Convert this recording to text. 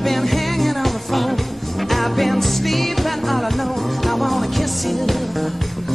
I've been hanging on the phone. I've been sleeping all alone. I wanna kiss you.